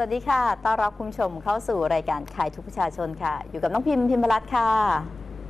สวัสดีค่ะ ต้อนรับคุณผู้ชมเข้าสู่รายการขายทุกประชาชนค่ะ อยู่กับน้องพิมพ์พิมพ์รัตน์ค่ะ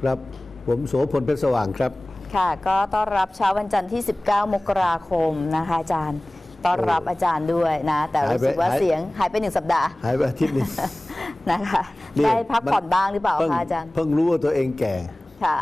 ครับ ผมโสพลเพชรสว่างครับ ค่ะ ก็ต้อนรับเช้าวันจันทร์ที่ 19 มกราคมนะคะอาจารย์ ต้อนรับอาจารย์ด้วยนะ แต่หายไปรู้สึกว่าหายเสียงหายไปหนึ่งสัปดาห์หายไปอาทิตย์หนึง นะคะ นี่ได้พักผ่อนมันบ้างหรือเปล่าเพิ่งคะอาจารย์ เพิ่งรู้ว่าตัวเองแก่ ค่ะ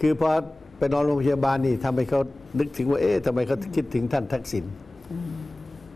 คือพอไปนอนโรงพยาบาลนี่ทำให้เขานึกถึงว่าเอ๊ะทำไมเขาคิดถึงท่านทักษิณ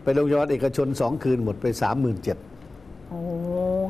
ไปโรงพยาบาลเอกชนสองคืนหมดไปสามหมื่นเจ็ดโอ้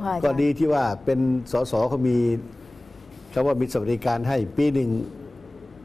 ค่ะอาจารย์ก็ดีที่ว่าเป็นสสเขามีคำว่ามีสวัสดิการให้ปีหนึ่ง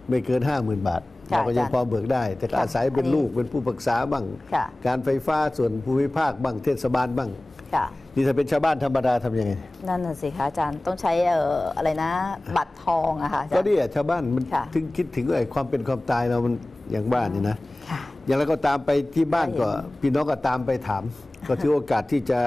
ไม่เกินห้าหมื่นบาทค่ะเราก็ยังอาจารย์พอเบิกได้ แต่ก็ค่ะอาศัยเป็นอันนี้ลูกเป็นผู้ปรึกษาบ้างค่ะการไฟฟ้าส่วนภูมิภาคบ้างเทศบาลบ้าง ค่ะ นี่ถ้าเป็นชาวบ้านธรรมดาทำยังไง นั่นน่ะสิคะอาจารย์ต้องใช้เอ่ออะไรนะ บัตรทองอะค่ะอาจารย์ก็เนี่ยชาวบ้านมันค่ะ ถึงคิดถึงไอ้ความเป็นความตายเรามันอย่างบ้านนี่นะ ค่ะ อย่างไรก็ตามไปที่บ้านก็ได้เห็นพี่น้องก็ตามไปถาม ก็ถือโอกาสที่จะ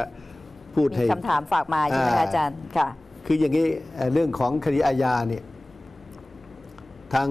พูดมีให้ คำถามฝากมาใช่ไหมอ่าคะอาจารย์ค่ะ คืออย่างนี้เอ่อเรื่องของคดีอาญาเนี่ยทาง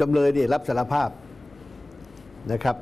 จำเลยเนี่ยรับสารภาพนะครับ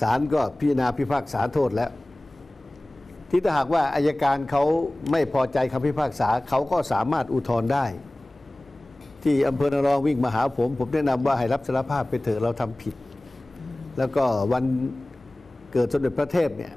ศาลก็พิจารณาพิพากษาโทษแล้ว ที่ถ้าหากว่าอายการเขาไม่พอใจคำพิพากษาเขาก็สามารถอุทธรณ์ได้ ที่อำเภอนางรองวิ่งมาหาผม ผมแนะนำว่าให้รับสารภาพไปเถอะเราทำผิด แล้วก็วันเกิดสมเด็จพระเทพเนี่ย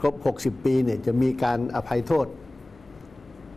ครบ 60 ปีเนี่ยจะมีการอภัยโทษ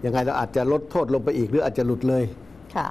ยังไงเราอาจจะลดโทษลงไปอีกหรืออาจจะหลุดเลยค่ะ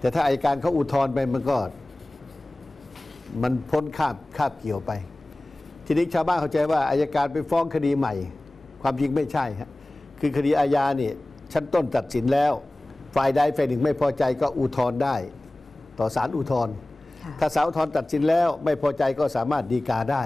แต่ถ้าอายการเขาอุทธรณ์ไปมันก็ มันพ้นคาบคาบเกี่ยวไป ทีนี้ชาวบ้านเข้าใจว่าอายการไปฟ้องคดีใหม่ ความจริงไม่ใช่ฮะคือคดีอาญาเนี่ยชั้นต้นตัดสินแล้ว ฝ่ายใดฝ่ายหนึ่งไม่พอใจก็อุทธรณ์ได้ ต่อศาลอุทธรณ์ค่ะถ้าศาลอุทธรณ์ตัดสินแล้วไม่พอใจก็สามารถดีกาได้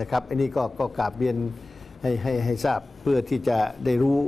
นะครับอันนี้ก็ก็กราบเรียนให้ให้ให้ทราบเพื่อที่จะได้รู้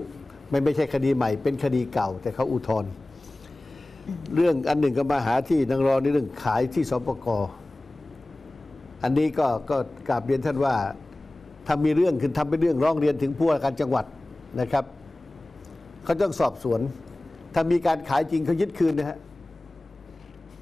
ไม่ไม่ใช่คดีใหม่ เป็นคดีเก่า แต่เขาอุทธรณ์เรื่องอันหนึ่งก็มาหาที่นางรองในเรื่องขายที่สปกอันนี้ก็ก็กราบเรียนท่านว่า ถ้ามีเรื่องคือทำเป็นเรื่องร้องเรียนถึงผู้ว่าการจังหวัดนะครับเขาต้องสอบสวน ถ้ามีการขายจริงเขายึดคืนนะฮะ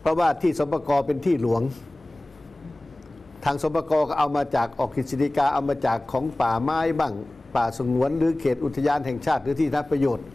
เพราะว่าที่สมปกเป็นที่หลวง ทางสมปกก็เอามาจากออกกิจสิกาเอามาจากของป่าไม้บ้าง ป่าสงวนหรือเขตอุทยานแห่งชาติหรือที่นับประโยชน์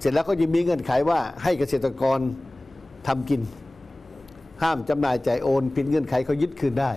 เสร็จแล้วก็จะมีเงื่อนไขว่าให้เกษตรกรทำกิน ห้ามจำหน่ายจ่ายโอนผิดเงื่อนไขเขายึดคืนได้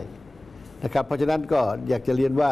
นะครับเพราะฉะนั้นก็อยากจะเรียนว่า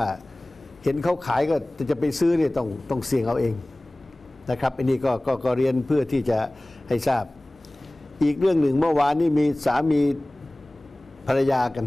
เห็นเขาขายก็จะไปซื้อเนี่ยต้องต้องเสี่ยงเอาเองนะครับอันนี้ก็ก็ก็เรียนเพื่อที่จะให้ทราบ อีกเรื่องหนึ่งเมื่อวานนี้มีสามีภรรยากัน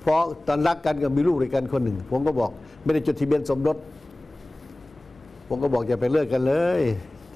เพราะตอนรักกันก็มีลูกด้วยกันคนหนึ่ง ผมก็บอกไม่ได้จดทะเบียนสมรสผมก็บอกอย่าไปเลิกกันเลย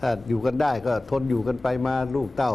ถ้าอยู่กันได้ก็ทนอยู่กันไปมาลูกเต้า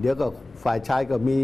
เดี๋ยวก็ฝ่ายชายก็มี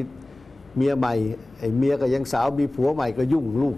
เมียใหม่ไอ้เมียก็ยังสาวมีผัวใหม่ก็ยุ่งลูก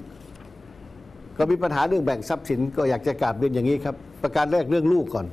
ก็มีปัญหาเรื่องแบ่งทรัพย์สินก็อยากจะกราบเรียนอย่างนี้ครับ ประการแรกเรื่องลูกก่อน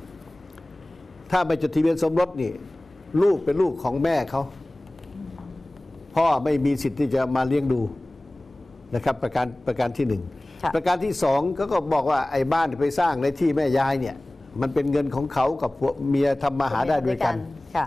ถ้าไม่จดทะเบียนสมรสนี่ ลูกเป็นลูกของแม่เขาพ่อไม่มีสิทธิ์ที่จะมาเลี้ยงดูนะครับ ประการประการที่หนึ่งค่ะประการที่สองก็ก็บอกว่าไอ้บ้านที่ไปสร้างในที่แม่ยายเนี่ย มันเป็นเงินของเขากับผัวเมียทำมาหาได้ด้วยกันค่ะ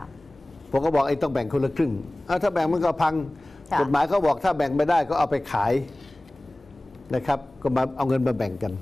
ผมก็บอกไอ้ต้องแบ่งคนละครึ่งเอาถ้าแบ่งมันก็พังค่ะ กฎหมายเขาบอกถ้าแบ่งไม่ได้ก็เอาไปขายนะครับ ก็มาเอาเงินมาแบ่งกัน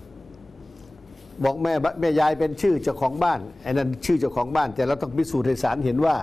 บอกแม่บแม่ยายเป็นชื่อเจ้าของบ้านไอ้นั่นชื่อเจ้าของบ้าน แต่เราต้องพิสูจน์ให้ศาลเห็นว่า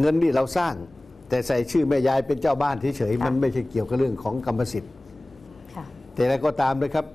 เงินนี่เราสร้าง แต่ใส่ชื่อแม่ยายเป็นเจ้าบ้านเฉยๆมันไม่ใช่เกี่ยวกับเรื่องของกรรมสิทธิ์ค่ะแต่อะไรก็ตามนะครับ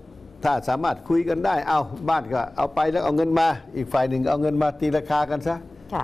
ถ้าสามารถคุยกันได้เอาบ้านก็เอาไปแล้วเอาเงินมา อีกฝ่ายหนึ่งเอาเงินมาตีราคากันซะค่ะ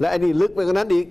และไอ้นี่ลึกไปกว่านั้นอีก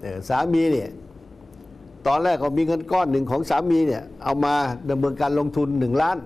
เอ่อสามีเนี่ย ตอนแรกก็มีเงินก้อนหนึ่งของสามีเนี่ยเอามาดำเนินการลงทุนหนึ่งล้าน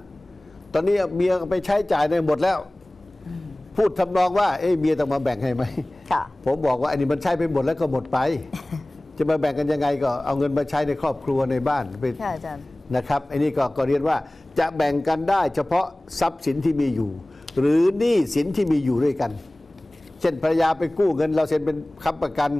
ตอนนี้เมียก็ไปใช้จ่ายในหมดแล้ว พูดทำนองว่าเอ้ยเมียต้องมาแบ่งให้ไหมค่ะผมบอกว่าอันนี้มันใช้ไปหมดแล้วก็หมดไป จะมาแบ่งกันยังไงก็เอาเงินมาใช้ในครอบครัวในบ้านไปค่ะอาจารย์นะครับไอ้นี่ก็ก็เรียนว่าจะแบ่งกันได้เฉพาะทรัพย์สินที่มีอยู่ หรือหนี้สินที่มีอยู่ด้วยกัน เช่นภรรยาไปกู้เงิน เราเซ็นเป็นค้ำประกัน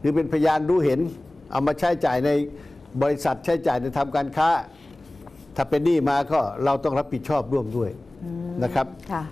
หรือเป็นพยานรู้เห็น เอามาใช้จ่ายในบริษัทใช้จ่ายในทำการค้า ถ้าเป็นหนี้มาก็เราต้องรับผิดชอบร่วมด้วยนะครับค่ะ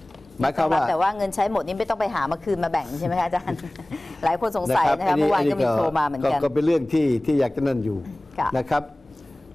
หมายความว่าแต่ว่าเงินใช้หมดนี่ไม่ต้องไปหามาคืนมาแบ่งใช่ไหมคะอาจารย์ หลายคนสงสัยนะคะเมื่อวานก็มีโทรมาเหมือนกันก็เป็นเรื่องที่ที่อยากจะนั่นอยู่ค่ะนะครับ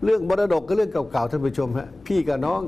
เรื่องมรดกก็เรื่องเก่าๆท่านผู้ชมฮะพี่กับน้อง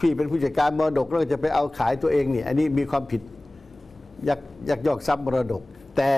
พี่เป็นผู้จัดการมรดกแล้วจะไปเอาขายตัวเองเนี่ยอันนี้มีความผิดยักยักยอกทรัพย์มรดก แต่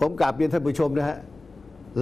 ผมกราบเรียนท่านผู้ชมนะฮะ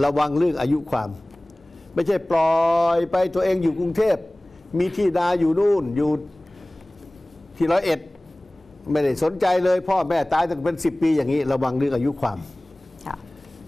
ระวังเรื่องอายุความ ไม่ใช่ปล่อยไปตัวเองอยู่กรุงเทพ มีที่นาอยู่นู่นอยู่ที่ร้อยเอ็ดไม่ได้สนใจเลย พ่อแม่ตายตั้งเป็นสิบปีอย่างนี้ ระวังเรื่องอายุความค่ะ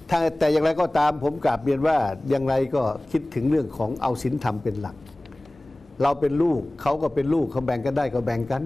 ถ้าแต่อย่างไรก็ตามผมกราบเรียนว่าอย่างไรก็คิดถึงเรื่องของเอาศีลธรรมเป็นหลัก เราเป็นลูกเขาก็เป็นลูกเขาแบ่งกันได้ก็แบ่งกัน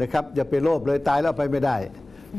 นะครับอย่าไปโลภเลยตายแล้วไปไม่ได้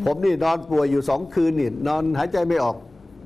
ผมนี่นอนป่วยอยู่สองคืนนี่นอนหายใจไม่ออก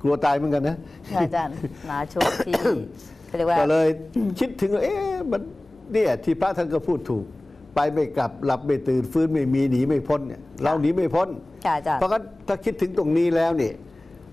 กลัวตายเหมือนกันนะค่ะอาจารย์มาช่วงที่เรียกว่าก็เลยคิดถึงว่าเอ๊ะมันเนี่ยที่พระท่านก็พูดถูก ไปไม่กลับหลับไม่ตื่นฟื้นไม่มีหนีไม่พ้นเนี่ยเราหนีไม่พ้น ค่ะอาจารย์เพราะงั้นถ้าคิดถึงตรงนี้แล้วนี่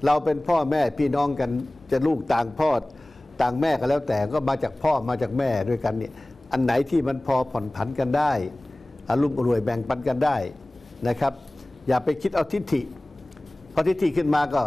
เราเป็นพ่อแม่พี่น้องกันจะลูกต่างพ่อต่างแม่ก็แล้วแต่ก็มาจากพ่อมาจากแม่ด้วยกันเนี่ยอันไหนที่มันพอผ่อนผันกันได้อารุ่มอรวยแบ่งปันกันได้นะครับ อย่าไปคิดเอาทิฏฐิพอทิฏฐิขึ้นมาก็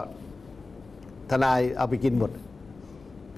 ทนายเอาไปกินหมด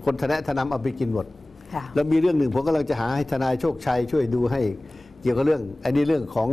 คนทนายทนำเอาไปกินหมดค่ะแล้วมีเรื่องหนึ่งผมกำลังจะหาให้ทนายโชคชัยช่วยดูให้เกี่ยวกับเรื่อง อันนี้เรื่องของ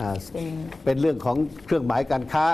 อาเป็นเป็นเรื่องของเครื่องหมายการค้า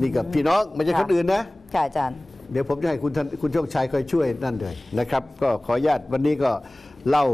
นี่กับพี่น้องไม่ใช่ค่ะคนอื่นนะค่ะอาจารย์ เดี๋ยวผมจะให้คุณท่านคุณโชคชัยคอยช่วยนั่นเลยนะครับ ก็ขออนุญาตวันนี้ก็เล่า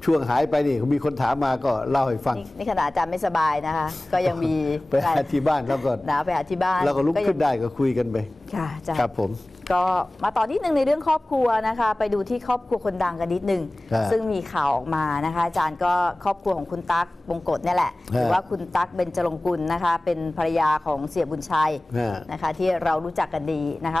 ช่วงหายไปนี่มีคนถามมาก็เล่าให้ฟังนี่นี่ขณะอาจารย์ไม่สบายนะคะ ก็ยังมีไปหาที่บ้านแล้วก็นะไปหาที่บ้านเราก็ลุกยังขึ้นได้ก็คุยกันไปค่ะอาจารย์ครับผมก็มาต่อนิดนึงในเรื่องครอบครัวนะคะ ไปดูที่ครอบครัวคนดังกันนิดนึงครับซึ่งมีข่าวออกมานะคะ อาจารย์ก็ครอบครัวของคุณตั๊กบงกฎเนี่ยแหละฮะหรือว่าคุณตั๊กเบญจรงกุลนะคะ เป็นภรรยาของเสียบุญชัยฮะนะคะ ที่เรารู้จักกันดีนะคะ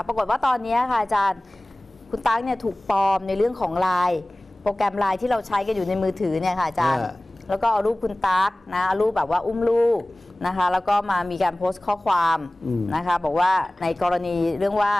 ปรากฏว่าตอนนี้ค่ะอาจารย์คุณตั๊กเนี่ยถูกปลอมในเรื่องของไลน์โป รแกรมไลน์ที่เราใช้กันอยู่ในมือถือเนี่ยค่ะอาจารย์ฮะแล้วก็เอารูปคุณตั๊กนะเอารูปแบบว่าอุ้มลูกนะคะ แล้วก็มามีการโพสต์ข้อความอืม นะคะ บอกว่าในกรณีเรื่องว่า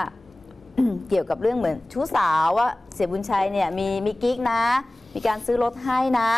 เกี่ยวกับเรื่องเหมือนชู้สาวว่าเสียบุญชัยเนี่ยมีมีกิ๊กนะ มีการซื้อรถให้นะ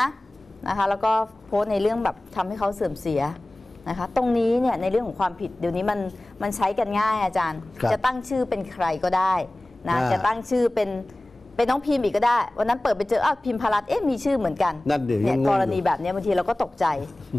นะคะ แล้วก็โพสต์ในเรื่องแบบทำให้เขาเสื่อมเสียนะคะ ตรงนี้เนี่ยในเรื่องของความผิดเดี๋ยวนี้มันมันใช้กันง่ายอาจารย์ ครับจะตั้งชื่อเป็นใครก็ได้นะอ่า จะตั้งชื่อเป็น เป็นน้องพิมพ์อีกก็ได้ วันนั้นเปิดไปเจออ้าวพิมพ์พารัตน์เอ๊ะมีชื่อเหมือนกันนั่นเดี๋ยวเนี่ยัยงงงกรอยู่ณีแบบเนี้ยบางทีเราก็ตกใจ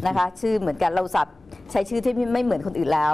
นะคะ ชื่อเหมือนกันเราสับใช้ชื่อที่ไม่เหมือนคนอื่นแล้ว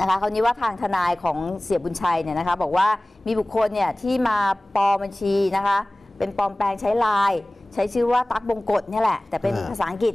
นะคะคราวนี้ว่าทางทนายของเสียบุญชัยเนี่ยนะคะบอกว่ามีบุคคลเนี่ยที่มาปลอมบัญชีนะคะเป็นปลอมแปลงใช้ไลน์ใช้ชื่อว่าตั๊กบงกฎเนี่ยแหละ แต่เป็นอ่า ภาษาอังกฤษ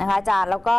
นะคะอาจารย์แล้วก็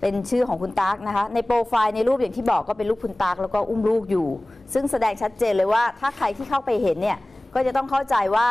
เป็นชื่อของคุณตั๊กนะคะในโปรไฟล์ในรูปอย่างที่บอกก็เป็นรูปคุณตั๊กแล้วก็อุ้มลูกอยู่ ซึ่งแสดงชัดเจนเลยว่าถ้าใครที่เข้าไปเห็นเนี่ย ก็จะต้องเข้าใจว่า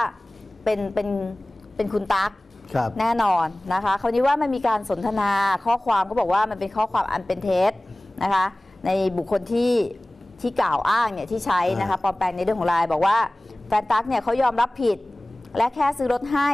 เป็นเป็นเป็นคุณตั๊กครับ แน่นอนนะคะคราวนี้ว่ามันมีการสนทนาข้อความก็บอกว่ามันเป็นข้อความอันเป็นเท็จนะคะ ในบุคคลที่ที่กล่าวอ้างเนี่ยที่ใช้นะคะปลอมแปลงในเรื่องของไลน์บอกว่าแฟนตั๊กเนี่ยเขายอมรับผิด และแค่ซื้อรถให้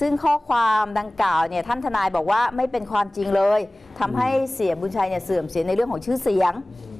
ซึ่งข้อความดังกล่าวเนี่ยท่านทนายบอกว่าไม่เป็นความจริงเลยทำให้เสียบุญชัยเนี่ยเสื่อมเสียในเรื่องของชื่อเสียง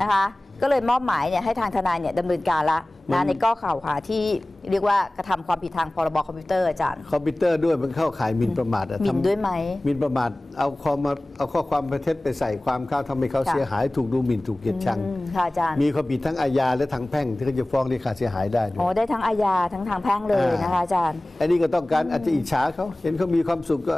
นะคะ ก็เลยมอบหมายเนี่ยให้ทางทนายเนี่ยดำเนินการละมั นะนในข้อกล่าวหาที่เรียกว่ากระทำความผิดทางพรบคอมพิวเตอร์อาจารย์คอมพิวเตอร์ด้วยมันเข้าข่ายหมิ่นประมาทอะหมิ่นทำด้วยไหมหมินประมาทเอาคอมมาเอาข้อความประเท็จไปใส่ความข้าวทำให้เขาค่ะเสียหายถูกดูหมิ่นถูกเกลียดชังอืมค่ะอาจารย์มีความผิดทั้งอาญาและทางแพ่งที่เขาจะฟ้องเรียกค่าเสียหายได้ด้วโอ้ยได้ทั้งอาญาทั้งทางแพ่งเลยอ่านนะคะอาจารย์อันนี้ก็ต้องการอาจจะอิจฉาเขาเห็นเขามีความสุขก็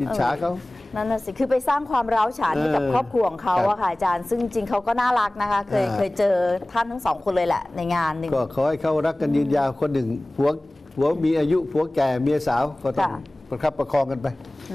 อิจฉาเขา นั่นน่ะสิ คือไปสร้างความร้าวฉานให้กับเออครอบครัวของเขาครับอะค่ะอาจารย์ ซึ่งจริงๆเขาก็น่ารักนะคะ เคยอ่าเคยเจอท่านทั้งสองคนเลยแหละในงานหนึ่งก็ขอให้เขารักกันยืนยาวคนหนึ่งผัวผัวมีอายุผัวแก่เมียสาวก็ต้องค่ะประคับประคองกันไป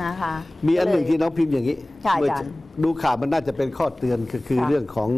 นะคะ มีอันหนึ่งก็เลยที่น้องพิมพ์อย่างนี้ค่ะเมื่อาจารย์ดูข่าวมันน่าจะเป็นข้อเตือนคือคือค่ะเรื่องของ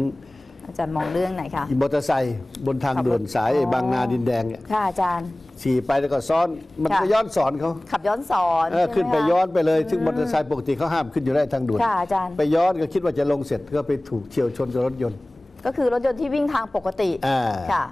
อาจารย์มองเรื่องไหนคะมอเตอร์ไซค์บนทางขับรถด่วนสายอ๋อบางนาดินแดงเนี่ยค่ะอาจารย์ขี่ไปแล้วก็ซ้อน มันค่ะก็ย้อนสอนเขาขับย้อนสอนเออใช่หมขึ้นไปคะย้อนไปเลย ซึ่งมอเตอร์ไซค์ปกติเขาห้ามขึ้นอยู่ได้ทางด่วนค่ะอาจารย์ไปย้อนก็คิดว่าจะลงเสร็จก็ไปถูกเฉียวชนกับรถยนต์ ก็คือรถยนต์ที่วิ่งทางปกติอ่าค่ะ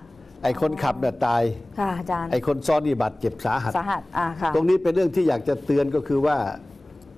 ไอ้คนขับเนี่ยตาย ค่ะอาจารย์ ไอ้คนซ้อนนี่บาดเจ็บสาหัส สาหัส อ่าค่ะ ตรงนี้เป็นเรื่องที่อยากจะเตือนก็คือว่า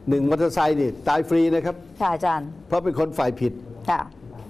หนึ่งมอเตอร์ไซค์นี่ตายฟรีนะครับ ค่ะอาจารย์ เพราะเป็นคนฝ่ายผิด ค่ะ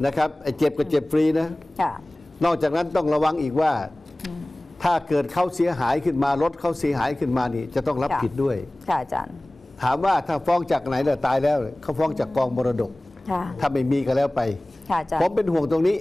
นะครับไอ้เจ็บก็เจ็บฟรีนะ ค่ะ นอกจากนั้นต้องระวังอีกว่า ถ้าเกิดเขาเสียหายขึ้นมารถเขาเสียหายขึ้นมานี่ จะต้องรับค่ะผิดด้วย ค่ะอาจารย์ ถามว่าถ้าฟ้องจากไหนเนี่ยตายแล้วเขาฟ้องจากกองมรดก ค่ะ ถ้าไม่มีก็แล้วไป ค่ะอาจารผมย์ เป็นห่วงตรงนี้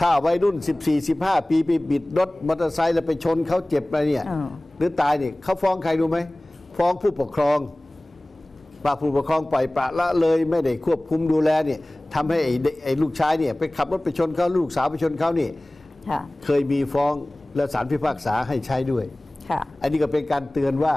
ถ้าวัยรุ่น 14 15 ปีไปบิดรถมอเตอร์ไซค์แล้วไปชนเขาเจ็บอะไรเนี่ย เออ หรือตายเนี่ยเขาฟ้องใครรู้ไหม ฟ้องผู้ปกครองว่าผู้ปกครองปล่อยปละละเลยไม่ได้ควบคุมดูแลเนี่ย ทำให้ไอ้เด็กไอ้ลูกชายเนี่ยไปขับรถไปชนเขาลูกสาวไปชนเขานี่ค่ะเคยมีฟ้องและศาลพิพากษาให้ใช้ด้วย ค่ะอันนี้ก็เป็นการเตือนว่า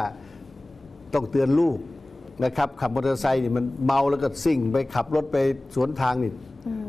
ต้องเตือนลูกนะครับ ขับมอเตอร์ไซค์นี่มันเมาแล้วก็ซิ่ง ไปขับรถไปสวนทางนี่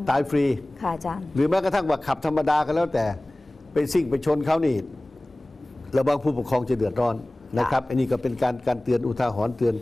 ตายฟรี ค่ะอาจารย์ หรือแม้กระทั่งว่าขับธรรมดาก็แล้วแต่ไปซิ่งไปชนเขานี่ระวังผู้ปกครองจะเดือดร้อนนะครับ อันนี้ก็เป็นการการเตือนอุทาหรณ์เตือน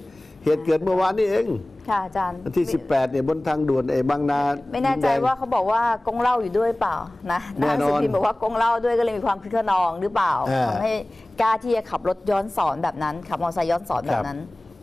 เหตุเกิดเมื่อวานนี้เอง ค่ะอาจารย์วันที่ 18เนี่ยบนทางด่วนไอ้บางนาไม่แน่ใจดิดง ว่าเขาบอกว่ากงเหล้าอยู่ด้วยเปล่านะแน่นอนหงสืพิมพ์บอกว่ากงเหล้าด้วยก็เลยมีความคึกขนองหรือเปล่าอ่า ทำให้กล้าที่จะขับรถย้อนสอนแบบนั้น ขับมอเตอร์ไซค์ย้อนสอนแบครับบนั้น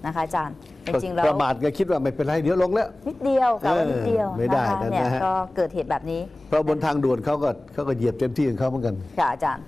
นะคะอาจารย์จริงๆปแล้วระมาทก็คิดว่าไม่เป็นไรเดี๋ยวลงแล้ว นิดเดียวกับว่าเออนิดเดียวไม่ได้นะคะนะเนี่ยนะฮะ ก็เกิดเหตุแบบนี้ เพราะบนทางด่วนเขาก็เขาก็เหยียบเต็มที่ของเขาเหมือนกัน ค่ะอาจารย์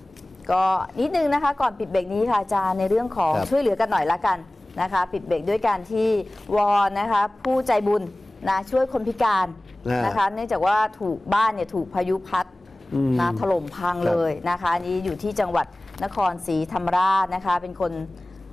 ก็นิดนึงนะคะ ก่อนปิดเบรกนี้ค่ะอาจารย์ในเรื่องของครับช่วยเหลือกันหน่อยละกัน นะคะ ปิดเบรกด้วยการที่วอนนะคะ ผู้ใจบุญนะช่วยคนพิการอ่านนะคะ เนื่องจากว่าถูกบ้านเนี่ยถูกพายุพัดอืมนะถล่มพังครับ เลยนะคะอันนี้อยู่ที่จังหวัดนครศรีธรรมราชนะคะ เป็นคน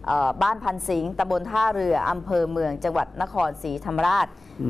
เอ่อบ้านพันสิงห์ตำบลท่าเรืออำเภอเมือง จังหวัดนครศรีธรรมราช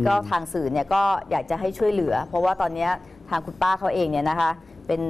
ก็ทางสื่อเนี่ยก็อยากจะให้ช่วยเหลือ เพราะว่าตอนเนี้ยทางคุณป้าเขาเองเนี่ยนะคะ เป็น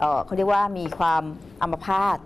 เอ่อเขาเรียกว่ามีความอัมพาต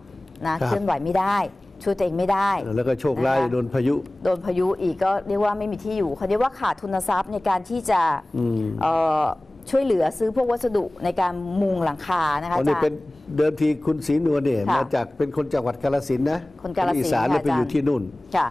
นะครับ เคลื่อนไหวไม่ได้ ช่วยตัวเองไม่ได้แล้วก็โชคร้ายนะคะโดนพายุ โดนพายุอีกก็เรียกว่าไม่มีที่อยู่เขาเรียกว่าขาดทุนทรัพย์ในการที่จะอืมเอ่อช่วยเหลือซื้อพวกวัสดุในการมุงหลังคานะคะอันอานี้จารเป็นย์เดิมทีคุณศรีนวลเนี่ยค่ะมาจากเป็นคนจังหวัดกาฬสินธุ์นะคนกาฬสินธุ์อีสานค่ะแล้วไปอาจารย์อยู่ที่นู่นค่ะ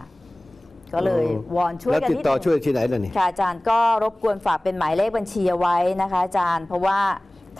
ก็เลยอ๋อวอนช่วยแล้วกันติดนิดต่อนึงช่วยที่ไหนล่ะนี่ค่ะอาจารย์ก็รบกวนฝากเป็นหมายเลขบัญชีเอาไว้นะคะอาจารย์เพราะว่า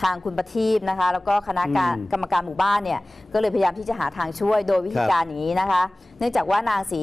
ทางคุณประทีปนะคะ แล้วก็คณะการอืมกรรมการหมู่บ้านเนี่ยก็เลยพยายามที่จะหาทางช่วยโดยวิธีการอย่างนี้นะคะ เนื่องจากว่านางสี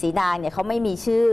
สีนางเนี่ยเขาไม่มีชื่อ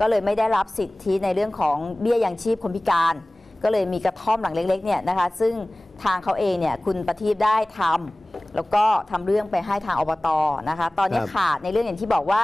ก็เลยไม่ได้รับสิทธิในเรื่องของเบี้ยยังชีพคนพิการ ก็เลยมีกระท่อมหลังเล็กๆเนี่ยนะคะ ซึ่งทางเขาเองเนี่ยคุณประทีปได้ทำแล้วก็ทำเรื่องไปให้ทางอบตนะคะ ตอนนี้ครับขาดในเรื่องอย่างที่บอกว่า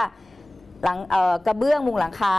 หลังเอ่อกระเบื้องมุงหลังคา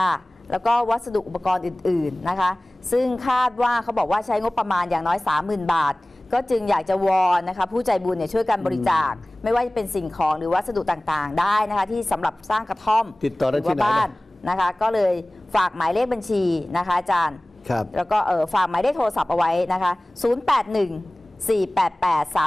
แล้วก็วัสดุอุปกรณ์อื่น ๆนะคะ ซึ่งคาดว่าเขาบอกว่าใช้งบประมาณอย่างน้อย 30,000 บาท ก็จึงอยากจะวอนนะคะผู้ใจบุญเนี่ยช่วยกันบริจาค ไม่ว่าจะเป็นสิ่งของหรือวัสดุต่างๆ ได้นะคะที่สำหรับสร้างกระท่อมติดต่อได้หรืที่ว่าไหนบ้านะนนะคะ ก็เลยฝากหมายเลขบัญชีนะคะอาจารย์ ครับ แล้วก็เออฝากหมายเลขโทรศัพท์เอาไว้นะคะ 081 488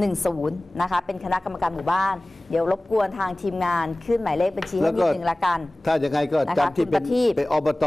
3010 นะคะ เป็นคณะกรรมการหมู่บ้าน เดี๋ยวรบกวนทางทีมงานขึ้นหมายเลขบัญชีแล้ให้วก็นิดนึงละกัน ถ้าอย่างไงก็นะคะจำที่คุณเป็ปนระทีป เป็นอบต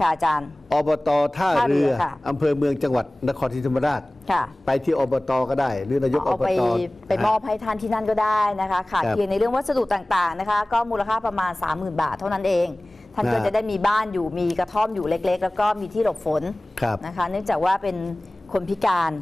ค่ะอาจารย์ อบตท่าท่าเรืเรืออค่ะ อำเภอเมืองจังหวัดนครศรีธรรมราช ค่ะไปที่อบตก็ได้ หรือนายกอเอาบไปต ไปมอบให้ท่านที่นั่นก็ได้นะคะขาดครับเพียงในเรื่องวัสดุต่างๆนะคะ ก็มูลค่าประมาณ 30,000 บาทเท่านั้นเอง ท่านก็นะจะได้มีบ้านอยู่มีกระท่อมอยู่เล็ก ๆ แล้วก็มีที่หลบฝนครับ นะคะ เนื่องจากว่าเป็นคนพิการ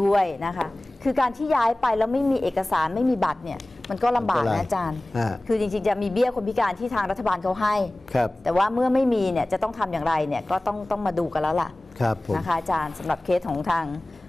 ด้วยนะคะ คือการที่ย้ายไปแล้วไม่มีเอกสารไม่มีบัตรเนี่ย มันก็ลำบากอันตนะรายอาจารย์ อ่า คือจริงๆจะมีเบี้ยคนพิการที่ทางรัฐบาลเขาให้ ครับแต่ว่าเมื่อไม่มีเนี่ยจะต้องทำอย่างไรเนี่ยก็ต้องต้องมาดูกันแล้วล่ะครับผม นะคะอาจารย์สำหรับเคสของทาง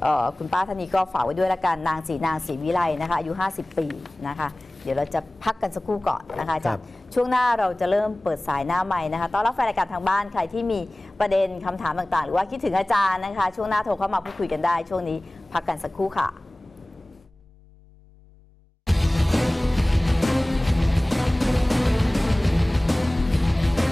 เอ่อคุณป้าท่านนี้ก็ฝากไว้ด้วยละกันนางสีนางศรีวิไลนะคะอายุ 50 ปีนะคะ เดี๋ยวเราจะพักกันสักครู่ก่อนนะคะอาจารย์ช่วงหน้าเราจะเริ่มเปิดสายหน้าใหม่นะคะต้อนรับแฟนรายการทางบ้านใครที่มีประเด็นคำถามต่างๆ หรือว่าคิดถึงอาจารย์นะคะ ช่วงหน้าโทรเข้ามาพูดคุยกันได้ ช่วงนี้พักกันสักครู่ค่ะ